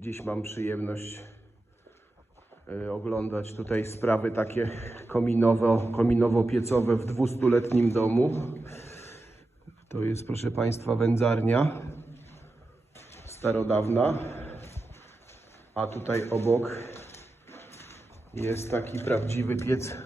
Dziś mam przyjemność e, oglądać tutaj sprawy takie kominowo, kominowo-piecowe w 200-letnim domu. To jest, proszę Państwa, wędzarnia starodawna, a tutaj obok jest taki prawdziwy piec,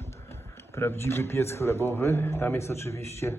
prawdziwy piec chlebowy. Tam jest oczywiście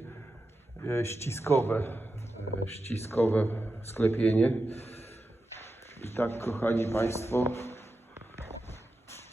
e, ściskowe, e, ściskowe sklepienie. I tak, kochani Państwo,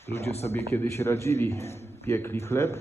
ludzie sobie kiedyś radzili, piekli chleb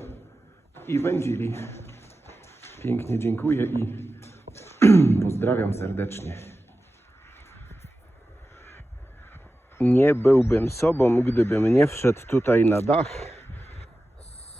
i wędzili. Pięknie dziękuję i pozdrawiam serdecznie. Nie byłbym sobą, gdybym nie wszedł tutaj na dach.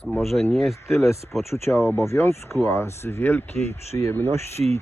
Może nie tyle z poczucia obowiązku, a z wielkiej przyjemności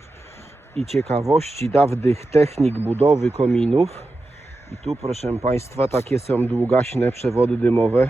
i ciekawości dawnych technik budowy kominów. I tu, proszę Państwa, takie są długaśne przewody dymowe.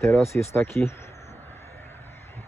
Teraz jest taki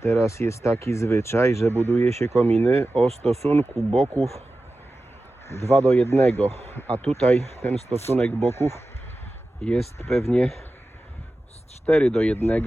teraz jest taki zwyczaj, że buduje się kominy o stosunku boków 2 do 1, a tutaj ten stosunek boków jest pewnie z 4 do 1.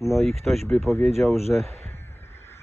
No i ktoś by powiedział, że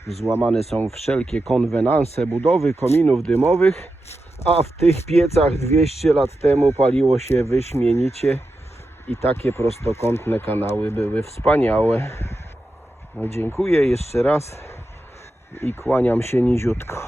złamane są wszelkie konwenanse budowy kominów dymowych, a w tych piecach 200 lat temu paliło się wyśmienicie i takie prostokątne kanały były wspaniałe. No dziękuję jeszcze raz i kłaniam się niziutko.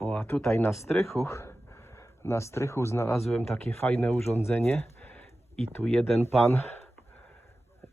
O, a tutaj na strychu, na strychu znalazłem takie fajne urządzenie i tu jeden pan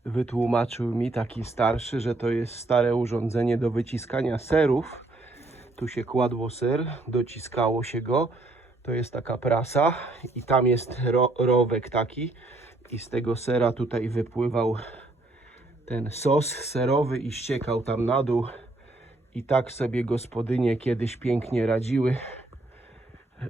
wytłumaczył mi, taki starszy, że to jest stare urządzenie do wyciskania serów. Tu się kładło ser, dociskało się go. To jest taka prasa i tam jest ro, rowek taki i z tego sera tutaj wypływał ten sos serowy i ściekał tam na dół. I tak sobie gospodynie kiedyś pięknie radziły,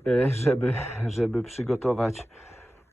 e, żeby, żeby przygotować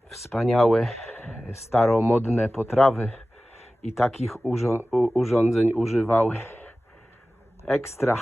wspaniałe, staromodne potrawy. I takich urządzeń używały. Ekstra.